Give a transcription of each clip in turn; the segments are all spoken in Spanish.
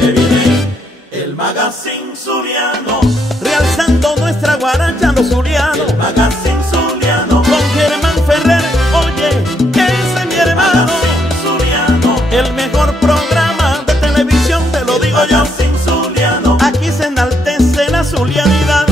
viene el magazine zuliano, realzando nuestra guaracha los zulianos. el magazine zuliano, Con Germán Ferrer, oye, ese es mi hermano. magazine zuliano, El mejor programa de televisión, te lo digo yo. magazine zuliano, Aquí se enaltece la zulianidad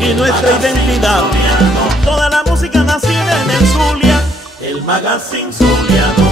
y nuestra identidad. zuliano, Toda la música nacida en el Zulia. el magazine zuliano.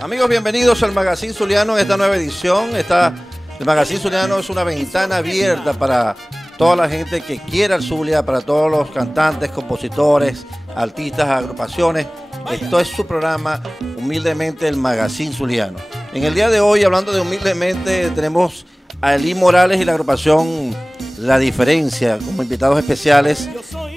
Amigos, bienvenidos al Magazine Zuliano en esta nueva edición. Esta, el Magazine Zuliano es una ventana abierta para toda la gente que quiera el Zulia, para todos los cantantes, compositores, artistas, agrupaciones. Esto es su programa, humildemente el Magazine Zuliano. En el día de hoy, hablando de humildemente, tenemos a Eli Morales y la agrupación La Diferencia como invitados especiales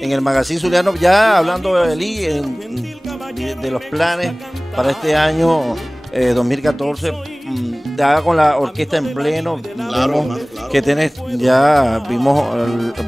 en el Magazine Zuliano. Ya hablando de Eli, en- de, los planes para este año eh, 2014, mm, ya con la orquesta en pleno, vemos claro. que tienes, ya vimos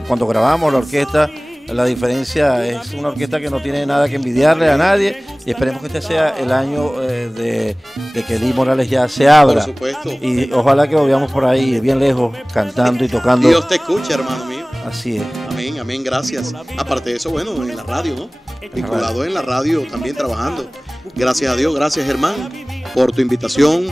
cuando grabamos la orquesta, la diferencia es una orquesta que no tiene nada que envidiarle a nadie y esperemos que este sea el año eh, de, de que Eli Morales ya se abra. Por supuesto. Y ojalá que lo veamos por ahí bien lejos, cantando y tocando. Dios te escucha, hermano mío. Así es. Amén, amén, gracias. Aparte de eso, bueno, en la radio, ¿no? Vinculado en la radio, también trabajando. Gracias a Dios, gracias Germán por tu invitación.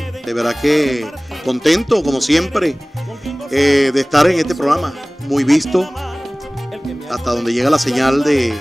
De verdad que contento, como siempre, eh, de estar en este programa. Muy visto, hasta donde llega la señal de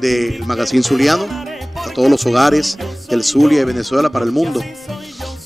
del Magazine Zuliano, a todos los hogares del Zulia de Venezuela para el mundo.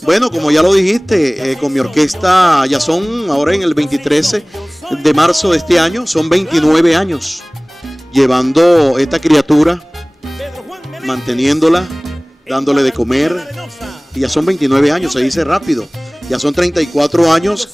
Bueno, como ya lo dijiste, eh, con mi orquesta ya son ahora en el 23 de marzo de este año, son 29 años llevando esta criatura, manteniéndola, dándole de comer. Y ya son 29 años, se dice rápido. Ya son 34 años,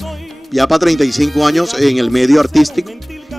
ya para 35 años en el medio artístico.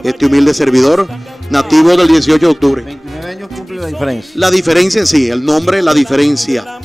Este humilde servidor, nativo del 18 de octubre. 29 años cumple la diferencia. La diferencia en sí, el nombre, la diferencia.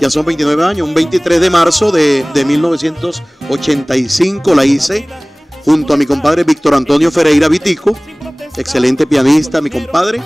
Ya son 29 años, un 23 de marzo de, de 1985 la hice junto a mi compadre Víctor Antonio Ferreira Vitico, excelente pianista, mi compadre.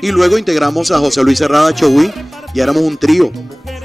Y luego integramos a José Luis Herrada Chowi y éramos un trío.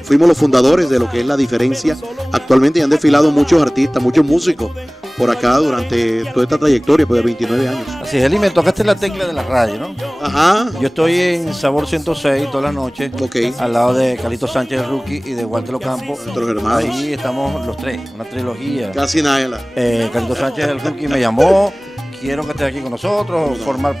Fuimos los fundadores de lo que es la diferencia. Actualmente han desfilado muchos artistas, muchos músicos por acá durante toda esta trayectoria pues, de 29 años. Así es, Eli, me tocaste la tecla de la radio, ¿no? Ajá, Yo estoy en Sabor 106 todas las noches, Ok. al lado de Calito Sánchez Rookie y de Walter Ocampo. Nuestros hermanos. Ahí estamos los tres, una trilogía. casi nada. Eh, Calito Sánchez el Rookie me llamó, quiero que estés aquí con nosotros, formar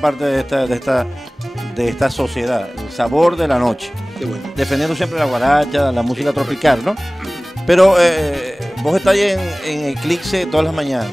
parte de esta, de esta, de esta sociedad, el sabor de la noche. Qué bueno. Defendiendo siempre la guaracha, la música tropical, ¿no? Pero eh, vos estás en, en Eclipse todas las mañanas.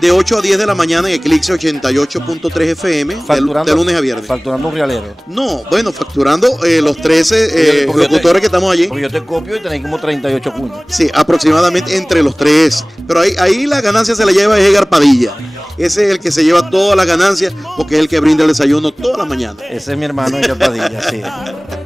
De 8 a 10 de la mañana en Eclipse 88.3 FM, de, de lunes a viernes. Facturando un realero. No, bueno, facturando eh, los 13 eh, te- locutores que estamos allí. Porque yo te copio y tenéis como 38 cuños. Sí, aproximadamente entre los tres. Pero ahí, ahí la ganancia se la lleva Edgar Padilla. Ese es el que se lleva todas las ganancias porque es el que brinda el desayuno todas las mañanas. Ese es mi hermano Edgar Padilla, sí.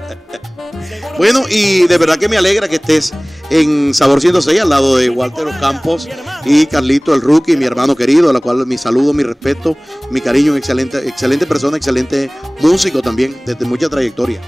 Bueno, y de verdad que me alegra que estés en Sabor 106 al lado de Walter Ocampos y Carlito el Rookie, mi hermano querido, a la cual mi saludo, mi respeto, mi cariño, excelente, excelente persona, excelente músico también, desde mucha trayectoria.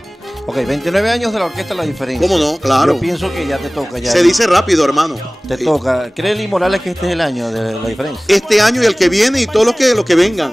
Ok, 29 años de la orquesta La Diferencia. ¿Cómo no? Claro. Yo pienso que ya te toca. Ya Se dice rápido, hermano. Te Sí. toca. ¿Cree Lee Morales que este es el año de La Diferencia? Este año y el que viene y todos los que, los que vengan.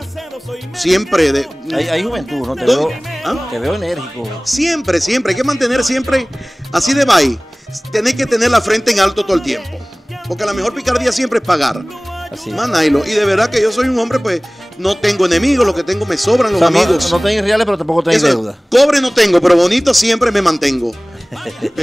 Siempre, de, Hay, hay juventud, ¿no? Te ¿Dónde? veo, ¿Ah? te veo enérgico. siempre, siempre. Hay que mantener siempre así de bye. Tenés que tener la frente en alto todo el tiempo. Porque la mejor picardía siempre es pagar. Así. Y de verdad que yo soy un hombre, pues no tengo enemigos, lo que tengo me sobran O los sea, amigos. no tenéis reales, pero tampoco Eso, deuda. cobre no tengo, pero bonito siempre me mantengo.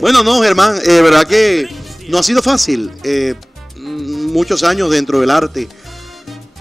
Bueno, no, Germán, eh, verdad que no ha sido fácil. eh, muchos años dentro del arte.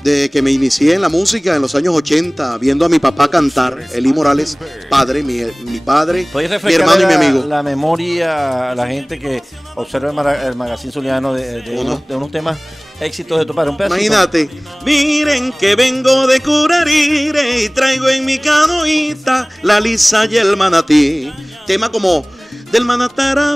De que me inicié en la música en los años 80, viendo a mi papá cantar, Eli Morales, padre, mi, mi padre, ¿Podéis mi hermano y mi amigo. la memoria a la gente que observa el, mara- el magazine zuliano de, de unos, de unos temas éxitos de tu padre? Un pedacito. Imagínate. Miren que vengo de Curarire y traigo en mi canoita la lisa y el manatí. Tema como del manatara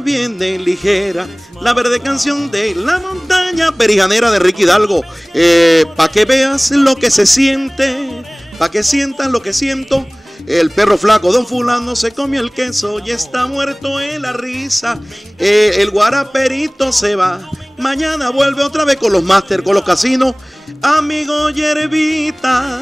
viene ligera, la verde canción de la montaña perijanera de Ricky Hidalgo. Eh, pa' que veas lo que se siente, pa' que sientas lo que siento. El perro flaco, don fulano, se comió el queso y está muerto en la risa. Eh, el guaraperito se va Mañana vuelve otra vez con los máster, con los casinos. Amigo Yerbita,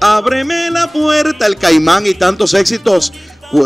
ábreme la puerta, el caimán y tantos éxitos.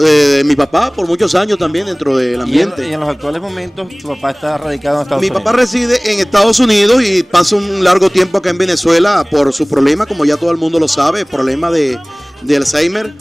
Eh, mi papá por muchos años también dentro del Y en, ambiente. y en los actuales momentos, tu papá está radicado en Estados Mi Unidos. papá reside en Estados Unidos y pasa un largo tiempo acá en Venezuela por su problema, como ya todo el mundo lo sabe, problema de, de Alzheimer.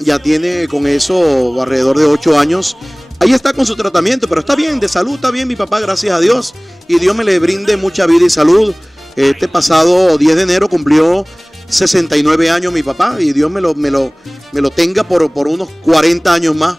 Ya tiene con eso alrededor de ocho años. Ahí está con su tratamiento, pero está bien, de salud está bien mi papá, gracias a Dios. Y Dios me le brinde mucha vida y salud. Este pasado 10 de enero cumplió 69 años mi papá y Dios me lo, me lo, me lo tenga por, por unos 40 años más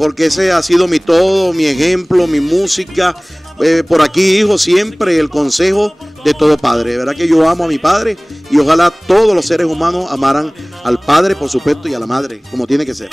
porque ese ha sido mi todo, mi ejemplo, mi música. Eh, por aquí, hijo, siempre el consejo de todo padre. Verdad que yo amo a mi padre y ojalá todos los seres humanos amaran al padre, por supuesto, y a la madre, como tiene que ser.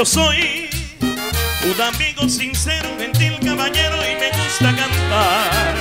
Yo soy un amigo sincero, un gentil caballero y me gusta cantar.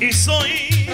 Y soy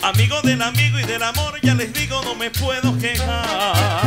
Amigo del amigo y del amor, ya les digo, no me puedo quejar.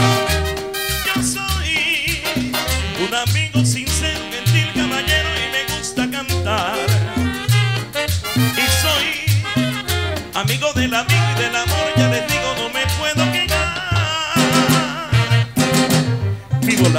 Yo soy un amigo sincero,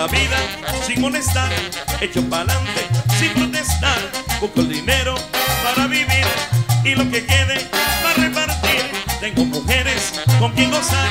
vida sin molestar, hecho pa'lante, sin protestar. Busco el dinero para vivir y lo que quede para repartir. Tengo mujeres con quien gozar,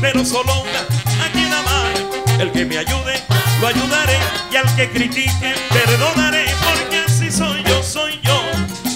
pero solo una a quien amar. El que me ayude, lo ayudaré y al que critique, perdonaré. Porque así soy yo, soy yo.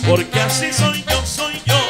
Porque así soy yo, soy yo.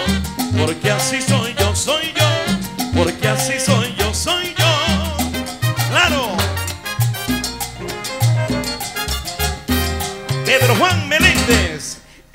Porque así soy yo, soy yo. Porque así soy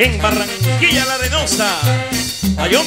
en Barranquilla la Arenosa. Ay.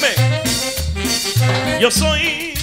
Yo soy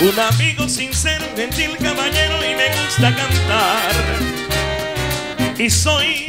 un amigo sincero, gentil caballero y me gusta cantar. Y soy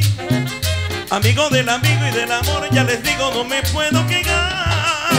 amigo del amigo y del amor, ya les digo, no me puedo quejar.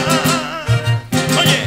Oye,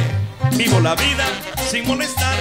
vivo la vida sin molestar,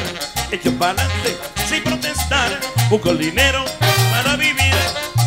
hecho pa'lante sin protestar. Busco el dinero para vivir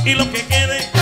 y lo que quede para.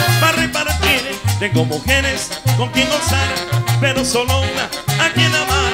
Tengo mujeres con quien gozar, pero solo una a quien amar.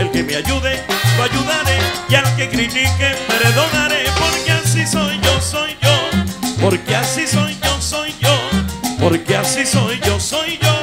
El que me ayude, lo ayudaré y al que critique, perdonaré. Porque así soy yo, soy yo. Porque así soy yo, soy yo. Porque así soy yo, soy yo.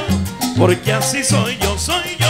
Porque así soy yo, soy yo.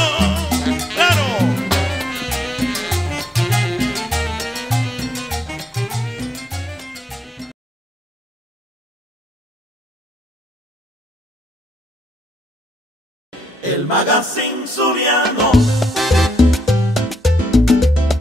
Magazine zuliano.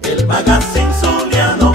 El magazine zuliano.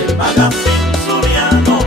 El magazine zuliano.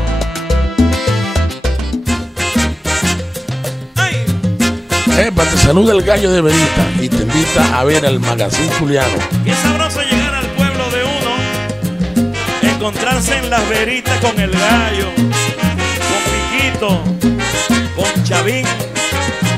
¡Ay! Epa, te saluda el gallo de Verita y te invita a ver al magazine Zuliano. Qué sabroso llegar al pueblo de uno, encontrarse en las veritas con el gallo, con Piquito, con Chavín,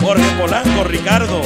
Jorge Polanco, Ricardo,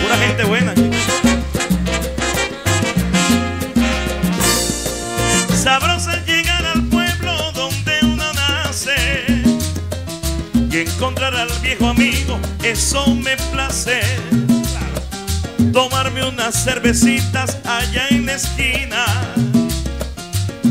pura gente buena. Sabroso es llegar al pueblo donde uno nace y encontrar al viejo amigo, eso me place tomarme unas cervecitas allá en la esquina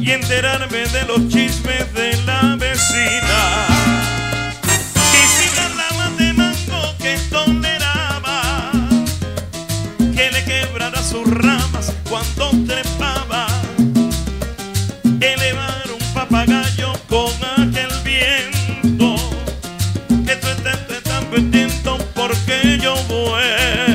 y enterarme de los chismes de la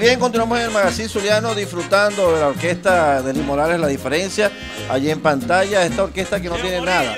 bien, continuamos en el Magazine Zuliano disfrutando de la orquesta de Lee Morales, La Diferencia. Allí en pantalla, esta orquesta que no tiene nada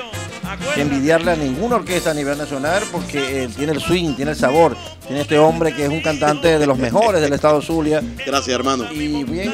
que envidiarle a ninguna orquesta a nivel nacional porque él tiene el swing, tiene el sabor, tiene este hombre que es un cantante de los mejores del estado Zulia. Gracias, hermano. Y bien,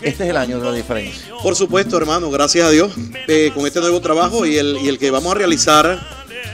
este es el año de la diferencia. Por supuesto, hermano, gracias a Dios, eh, con este nuevo trabajo y el, y el que vamos a realizar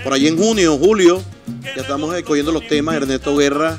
por allí en junio, julio, ya estamos escogiendo los temas, Ernesto Guerra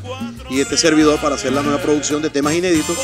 y este servidor para hacer la nueva producción de temas inéditos.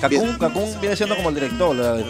Cacún, Cacún viene siendo como el director. la-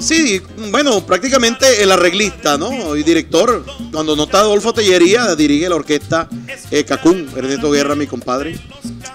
Sí, bueno, prácticamente el arreglista, ¿no? Y director. Cuando no está Adolfo Tellería, dirige la orquesta eh, Cacún, Ernesto Guerra, mi compadre.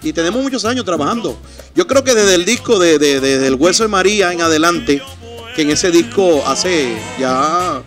Y tenemos muchos años trabajando. Yo creo que desde el disco de, de- de- del Hueso de María en adelante, que en ese disco hace ya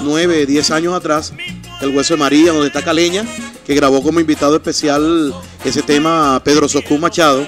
nueve, diez años atrás, el Hueso de María, donde está Caleña, que grabó como invitado especial ese tema Pedro Soscú Machado,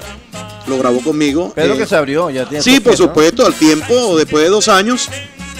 lo grabó conmigo. Pedro eh, que se abrió, ya tiene Sí, por supuesto, al tiempo, después de dos años,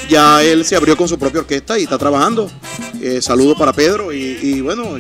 ya él se abrió con su propia orquesta y está trabajando. Eh, saludo para Pedro y, y bueno,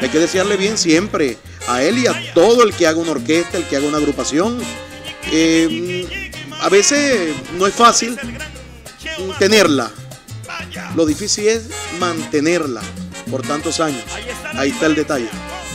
hay que desearle bien siempre a él y a todo el que haga una orquesta, el que haga una agrupación. Eh, a veces no es fácil tenerla, lo difícil es mantenerla por tantos años. Ahí está el detalle.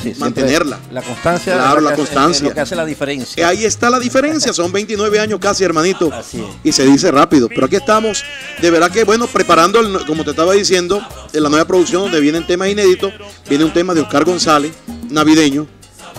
Sí, mantenerla. La constancia. Claro, la hace- constancia. es lo que hace la diferencia. Ahí está la diferencia, son 29 años casi, hermanito. Así es. Y se dice rápido. Pero aquí estamos, de verdad que, bueno, preparando, el- como te estaba diciendo, en la nueva producción donde vienen temas inéditos. Viene un tema de Oscar González, navideño,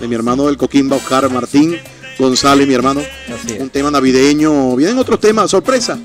de mi hermano del Coquimba, Oscar Martín González, mi hermano. Así es. Un tema navideño. Vienen otros temas, sorpresa.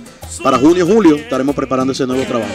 Para junio, julio, estaremos preparando ese nuevo trabajo.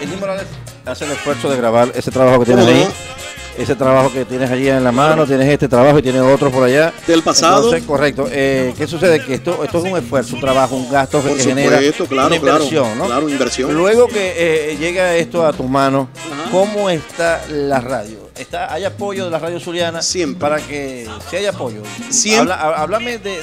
El Morales hace el esfuerzo de grabar ese trabajo que tienes ¿Cómo ahí. no? Ese trabajo que tienes allí en la mano, tienes este trabajo y tienes otro por allá. Del pasado. Entonces, correcto. Eh, ¿Qué sucede? Que esto, esto es un esfuerzo, un trabajo, un gasto Por que genera supuesto, claro, una inversión, claro. ¿no? Claro, inversión. Luego que eh, llega esto a tus manos, Ajá. ¿cómo está la radio? ¿Está, ¿Hay apoyo de la radio zuliana? Siempre. Para que si hay apoyo. Siempre. Habla- há- háblame de,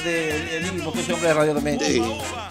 de, porque soy hombre de radio también. Sí.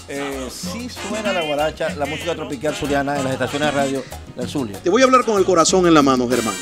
Eh, sí suena la guaracha, la música tropical zuliana en las estaciones de radio del Zulia. Te voy a hablar con el corazón en la mano, Germán.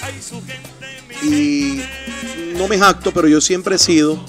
Y no me jacto, pero yo siempre he sido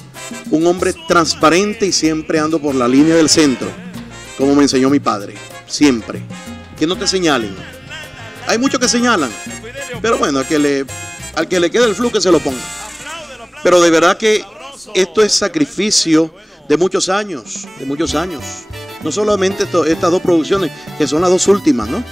un hombre transparente y siempre ando por la línea del centro, como me enseñó mi padre. Siempre. Que no te señalen. Hay muchos que señalan, pero bueno, al que le, al que le quede el flu que se lo ponga. Pero de verdad que esto es sacrificio de muchos años, de muchos años. No solamente estas dos producciones, que son las dos últimas, ¿no?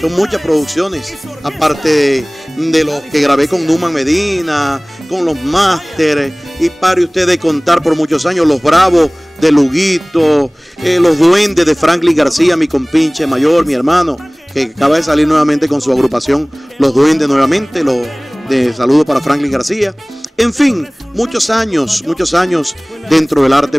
Son muchas producciones, aparte de, los que grabé con Numan Medina, con los másteres, y pare usted de contar por muchos años, los Bravos de Luguito, eh, los Duendes de Franklin García, mi compinche mayor, mi hermano, que acaba de salir nuevamente con su agrupación, Los Duendes nuevamente, los de saludo para Franklin García. En fin, muchos años, muchos años dentro del arte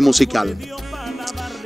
musical.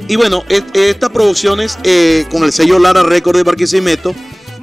Y bueno, estas producciones eh, con el sello Lara Record de Barquisimeto,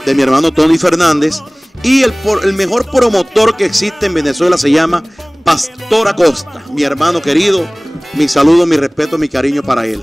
de mi hermano Tony Fernández, y el, el mejor promotor que existe en Venezuela se llama Pastor Acosta, mi hermano querido. Mi saludo, mi respeto, mi cariño para él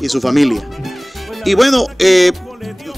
y su familia. Y bueno, eh,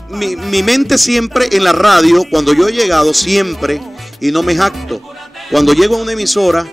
mi, mi mente siempre en la radio, cuando yo he llegado, siempre, y no me jacto, cuando llego a una emisora,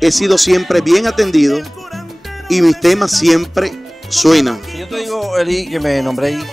he sido siempre bien atendido y mis temas siempre suenan. Si yo te digo, Eli, que me nombré ahí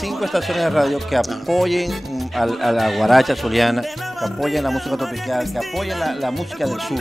cinco estaciones de radio que apoyen mm, a, la guaracha zuliana, que apoyen la música tropical, que apoyen la, la música del sur.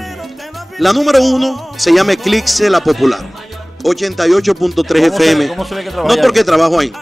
La número uno se llama Eclipse La Popular. 88.3 ¿Cómo se- FM. cómo se ve que trabaja no porque ahí? trabajo ahí.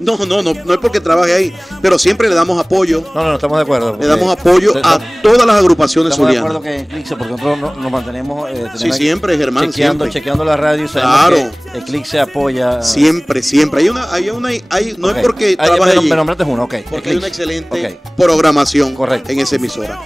No, no, no, no es porque trabaje ahí. Pero siempre le damos apoyo. No, no, no, estamos de acuerdo. Le damos porque- apoyo Estamos- a todas las agrupaciones Estamos de zulianas. acuerdo que Eclipse, porque nosotros no- nos mantenemos eh, Sí, siempre, Germán, chequeando, siempre. chequeando la radio Claro. que Eclipse apoya. Siempre, siempre. Hay una, hay una, hay, no es porque trabaje me, allí, me nombraste uno, ok. porque hay una excelente programación Correcto. en esa emisora.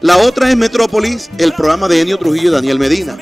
La otra es Metrópolis, el programa de Enio Trujillo y Daniel Medina.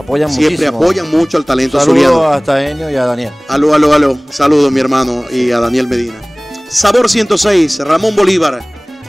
Apoyan Siempre muchísimo. apoyan mucho al talento Saludos zuliano. hasta Enio y a Daniel. Aló, aló, aló. Saludos, mi hermano, y a Daniel Medina. Sabor 106, Ramón Bolívar,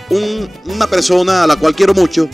un- una persona a la cual quiero mucho,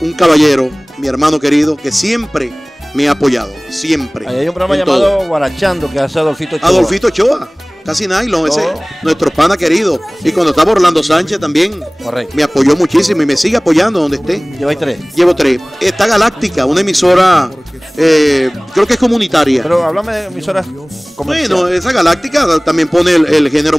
un caballero, mi hermano querido, que siempre me ha apoyado, siempre. Ahí hay un programa llamado todo. Guarachando que hace Adolfito Ochoa. Adolfito Ochoa, casi nylon, ese nuestro pana querido. Y cuando estaba Orlando Sánchez también Correcto. me apoyó muchísimo y me sigue apoyando donde esté. Lleváis tres. Llevo tres. Está Galáctica, una emisora eh, creo que es comunitaria. Pero háblame de emisoras comerciales. Bueno, esa galáctica también pone el, el género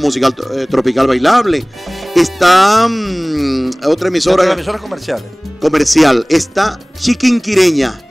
musical eh, tropical bailable. Está mm, otra emisora las emisoras comerciales. comercial. Está Chiquinquireña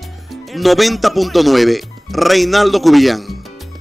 90.9. Reinaldo Cubillán.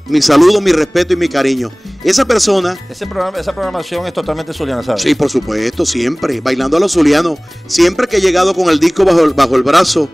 Mi saludo, mi respeto y mi cariño. Esa persona Ese programa, esa programación es totalmente zuliana, ¿sabes? Sí, por supuesto, siempre. Bailando a los zulianos. Siempre que he llegado con el disco bajo el, bajo el brazo,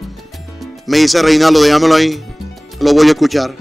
me dice Reinaldo, déjamelo ahí. Lo voy a escuchar.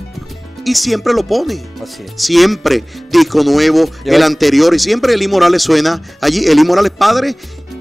Y siempre lo pone. Así es. Siempre. Disco nuevo, Yo- el anterior. Y siempre Eli Morales suena allí. Eli Morales padre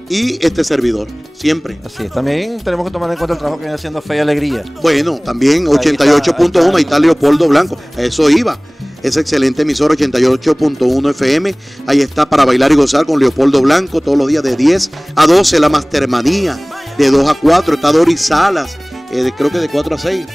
y este servidor. Siempre. Así es. También tenemos que tomar en cuenta el trabajo que viene haciendo Fe y Alegría. Bueno, también Ahí está, ahí 88.1, está. ahí está Leopoldo Blanco. Eso iba. Esa excelente emisora 88.1 FM. Ahí está para bailar y gozar con Leopoldo Blanco todos los días de 10 a 12. La Mastermanía de 2 a 4. Está Doris Salas, eh, creo que de 4 a 6.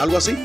Algo así.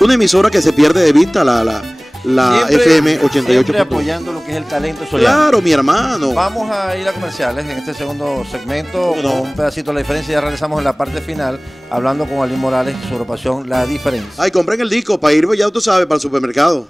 Una emisora que se pierde de vista la, la, la Siempre- FM Siempre 88.1. apoyando lo que es el talento zuliano. Claro, mi hermano. Vamos a ir a comerciales en este segundo segmento ¿Cómo no? con un pedacito de la diferencia. Ya regresamos en la parte final hablando con Alín Morales y su agrupación La Diferencia. Ay, compren el disco para ir, ya tú sabes, para el supermercado.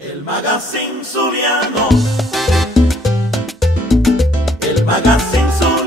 El magazine zuliano. El magazine zuliano.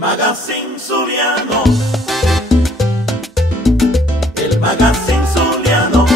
Magazine zuliano. El magazine zuliano.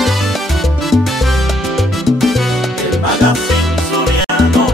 El magazine zuliano.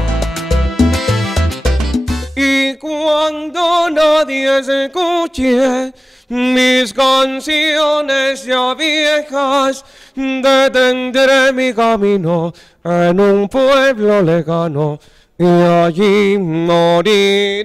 Y cuando nadie se escuche mis canciones ya viejas, detendré mi camino en un pueblo lejano y allí moriré.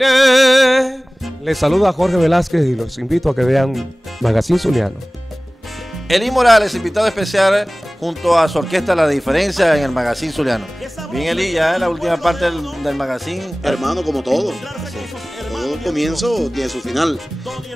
Les saluda Jorge Velázquez y los invito a que vean Magazine Zuliano. Elí Morales, invitado especial junto a su orquesta La Diferencia en el Magazine Zuliano. Bien, Eli, ya en la última parte del, del magazine. Hermano, como todo. Todo comienzo tiene su final.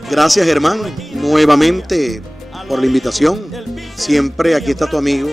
Gracias, Germán, nuevamente por la invitación. Siempre aquí está tu amigo,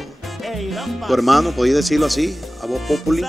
tu hermano, podéis decirlo así, a vos Populi.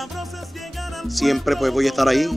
Siempre pues voy a estar ahí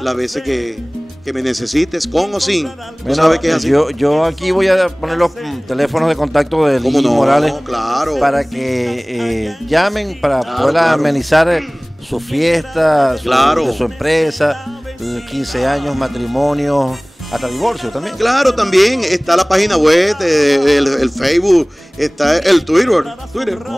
las veces que, que me necesites, con o sin. Tú Bueno, sabes que es así. Yo, yo aquí voy a poner los mm, teléfonos de contacto de ¿Cómo Eli no? Morales Claro. para que eh, llamen para Claro, poder claro. amenizar eh, su fiesta, su, Claro. de su empresa, eh, 15 años, matrimonio, hasta divorcio también. Claro, también está la página web, eh, el, el Facebook, está el Twitter. Twitter.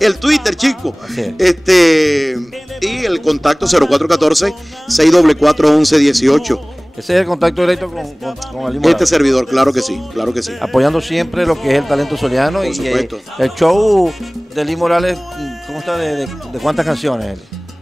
El Twitter, chico. Este, y el contacto 0414-644-1118. Ese es el contacto directo con, con, con Morales. Este servidor, claro que sí, claro que sí. apoyando siempre lo que es el talento soliano Por y eh, supuesto. el show de Eli Morales, ¿cómo está? ¿De, de, de cuántas canciones?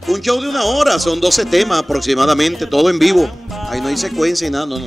Un show de una hora, son 12 temas aproximadamente, todo en vivo. Ahí no hay secuencia y nada, no, no.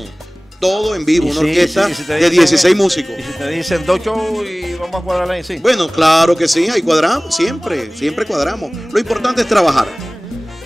Todo en vivo, Y una orquesta si de dicen- 16 músicos. Y si te dicen dos shows y vamos a cuadrarla ahí, sí. Bueno, claro que sí, ahí cuadramos, siempre, siempre cuadramos. Lo importante es trabajar.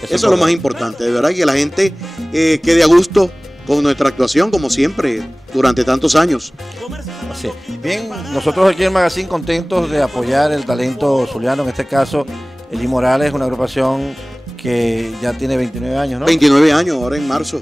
Eso es lo más importante, de verdad, que la gente eh, quede a gusto con nuestra actuación, como siempre, durante tantos años. Así. Bien, nosotros aquí en el Magazine contentos de apoyar el talento zuliano, en este caso, Eli Morales, una agrupación que ya tiene 29 años, ¿no? 29 años, ahora en marzo.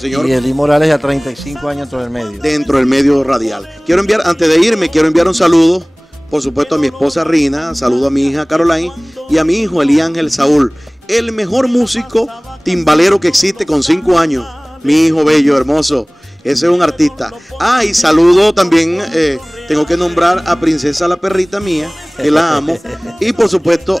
Señor. Y Eli Morales ya 35 años dentro del medio. dentro del medio radial. Quiero enviar, antes de irme, quiero enviar un saludo, por supuesto, a mi esposa Rina, saludo a mi hija Caroline y a mi hijo Eliángel Saúl, el mejor músico timbalero que existe con cinco años. Mi hijo bello, hermoso. Ese es un artista. Ah, y saludo también, eh, tengo que nombrar a Princesa la perrita mía, que la amo. Y por supuesto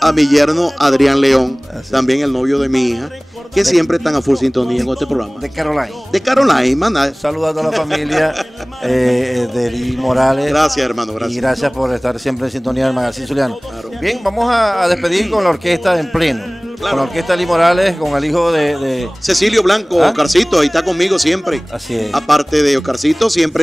a mi yerno Adrián León, también el novio de mi hija, que siempre están a full sintonía con este programa. De Caroline. De Caroline, maná. Saludando a la familia eh, de Eli Morales. Gracias, hermano, Y gracias. gracias por estar siempre en sintonía del Magazine Zuliano. Claro. Bien, vamos a, a despedir con la orquesta en pleno. Con la orquesta Eli Morales, con el hijo de. de- Cecilio Blanco, ¿Ah? Oscarcito, ahí está conmigo siempre. Así es. Aparte de Oscarcito, siempre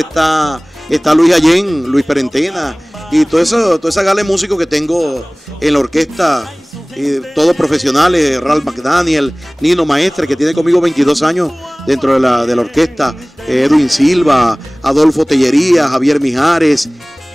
está, está Luis Allén, Luis Perentena y todo eso, toda esa gala de músicos que tengo en la orquesta, todos profesionales, Ralph McDaniel, Nino Maestre, que tiene conmigo 22 años dentro de la, de la orquesta, eh, Edwin Silva, Adolfo Tellería, Javier Mijares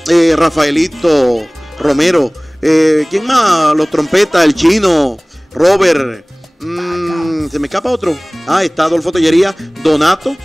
eh, Rafaelito Romero. Eh, ¿Quién más? Los trompetas, el chino, Robert. mm, se me escapa otro. Ah, está Adolfo Tellería, Donato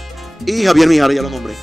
y Javier Mijares, ya lo nombré.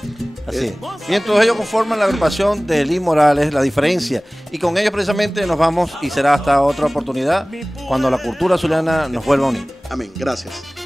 Así es. Bien, todos ellos conforman la agrupación de Lee Morales, la diferencia. Y con ellos precisamente nos vamos y será hasta otra oportunidad cuando la cultura zuliana nos vuelva a unir. Amén, gracias.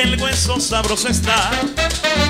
Que el hueso sabroso está.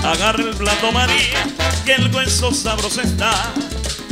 Agarra el plato María, que el hueso sabroso está.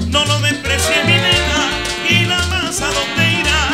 No lo desprecie mi nena, y la masa donde irá.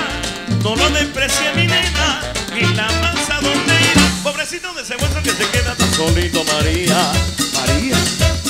No lo desprecie mi nena, y la masa donde irá. Pobrecito de ese hueso que se queda tan solito, María. María.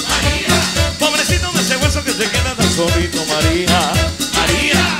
María. Pobrecito de ese hueso que se queda tan solito, María. María.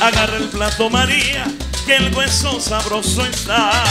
Agarra el plato, María, que el hueso sabroso está.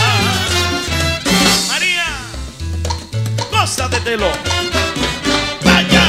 Cosa de telo. Vaya.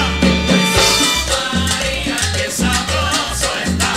María, qué sabroso está.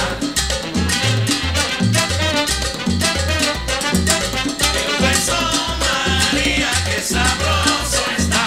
El hueso, María, qué sabroso está.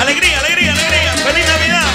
Alegría, alegría, alegría. Feliz Navidad.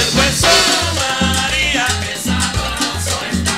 El hueso, María, qué sabroso está.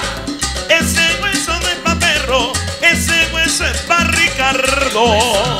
Ese hueso no es pa' perro, ese hueso es pa' Ricardo.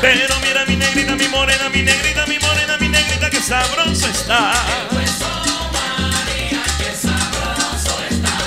Pero mira mi negrita, mi morena, mi negrita, mi morena, mi negrita, que sabroso está.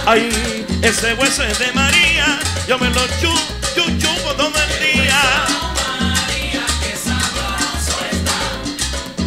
Ay, ese hueso es de María, yo me lo chu, chu, chupo todo el día.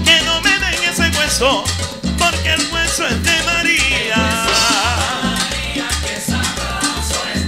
Que no me den ese hueso, porque el hueso es de María.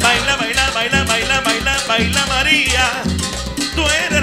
Baila, baila, baila, baila, baila, baila María.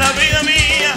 La vida mía.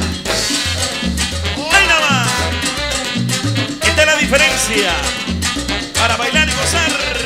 Baila más. Esta es la diferencia para bailar y gozar.